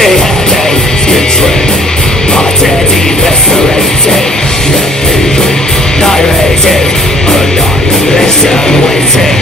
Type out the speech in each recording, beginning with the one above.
they had a putrid Potted, eviscerated Yet even narrated Annihilation waiting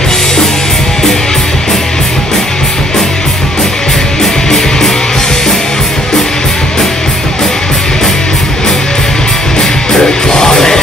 Good calling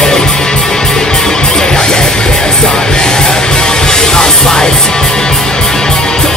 Did I get this on air? I'll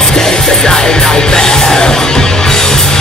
Escape this nightmare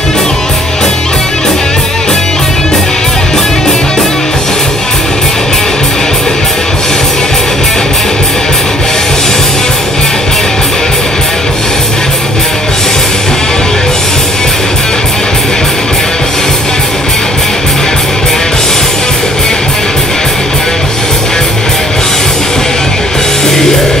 Being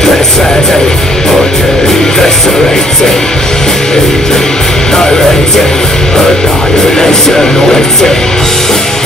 Penetrating, unduly eviscerating Leading, narrating, annihilation waiting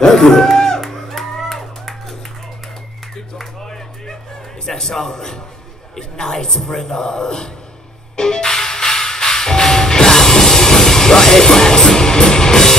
Thank you. This next song is Nightbringer. Right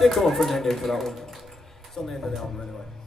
Didn't come on Fernando for that one. It's on the end of the album anyway.